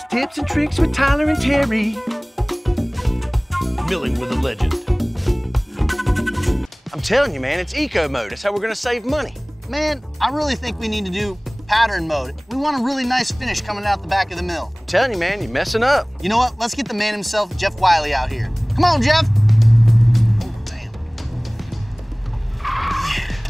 It's tips and tricks with Tyler and Terry. Milling with a legend. I'm telling you, man, it's eco mode. That's how we're gonna save money. Man, I really think we need to do pattern mode. We want a really nice finish coming out the back of the mill. I'm telling you, man, you're messing up. You know what? Let's get the man himself, Jeff Wiley, out here. Come on, Jeff. Oh, damn.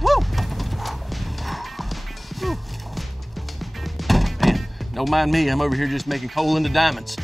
Woo! Don't mind me, I'm over here just making coal into diamonds.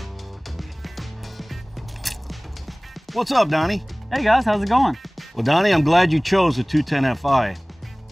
What's up, Donnie? Hey guys, how's it going? Well, Donnie, I'm glad you chose the 210Fi.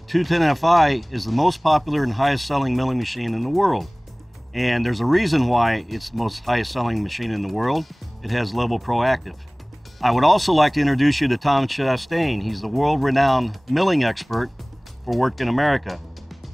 210Fi is the most popular and highest selling milling machine in the world. And there's a reason why it's the most highest selling machine in the world. It has level proactive. I would also like to introduce you to Tom Chastain. He's the world-renowned milling expert for Wirtgen America.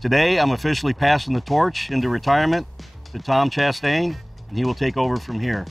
Today, I'm officially passing the torch into retirement to Tom Chastain, and he will take over from here.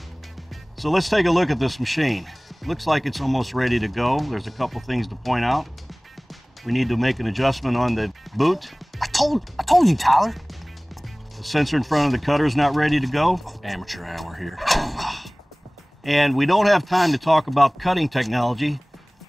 So let's take a look at this machine. Looks like it's almost ready to go. There's a couple things to point out. We need to make an adjustment on the boot. I told, I told you, Tyler. The sensor in front of the cutter is not ready to go. Amateur hour here. And we don't have time to talk about cutting technology,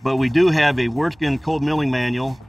but we do have a Wirtgen cold milling manual,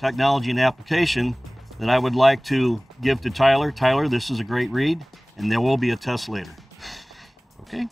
technology and application that I would like to give to Tyler. Tyler, this is a great read, and there will be a test later. Okay?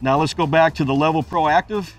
Now let's go back to the level proactive.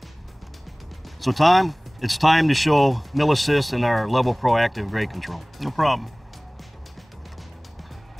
So Tom, it's time to show mill assist and our level proactive grade control. No problem.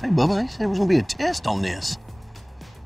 Hey, Bubba, they said there was gonna be a test on this.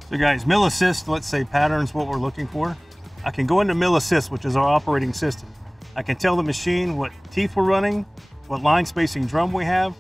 So guys, mill assist, let's say patterns what we're looking for. I can go into mill assist, which is our operating system. I can tell the machine what teeth we're running, what line spacing drum we have,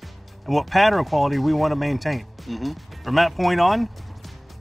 and what pattern quality we want to maintain. Mm-hmm. From that point on,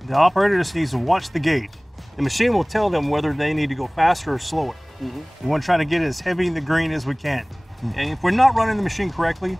the operator just needs to watch the gauge. The machine will tell them whether they need to go faster or slower. Mm-hmm. We want to try to get as heavy in the green as we can. Hmm. And if we're not running the machine correctly,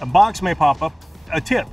a box may pop up, a tip,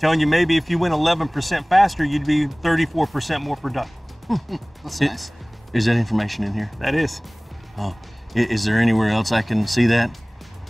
telling you maybe if you went 11% faster, you'd be 34% more productive. That's It- nice. Is that information in here? That is. Oh, is there anywhere else I can see that?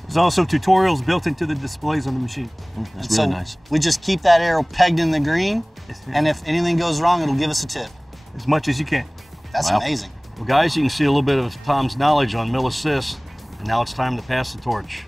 There's also tutorials built into the displays on the machine. Mm, That's And really so nice. we just keep that arrow pegged in the green, Yes, and if anything goes wrong, it'll give us a tip. As much as you can. That's Wow. amazing. Well, guys, you can see a little bit of Tom's knowledge on mill assist, and now it's time to pass the torch.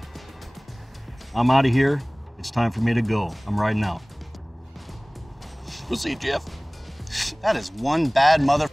I'm out of here. It's time for me to go. I'm riding out. We'll see, Jeff. That is one bad mother.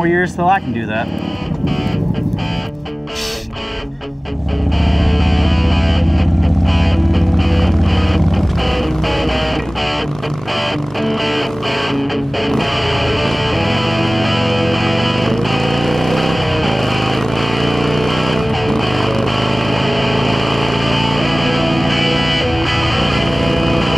More years till I can do that.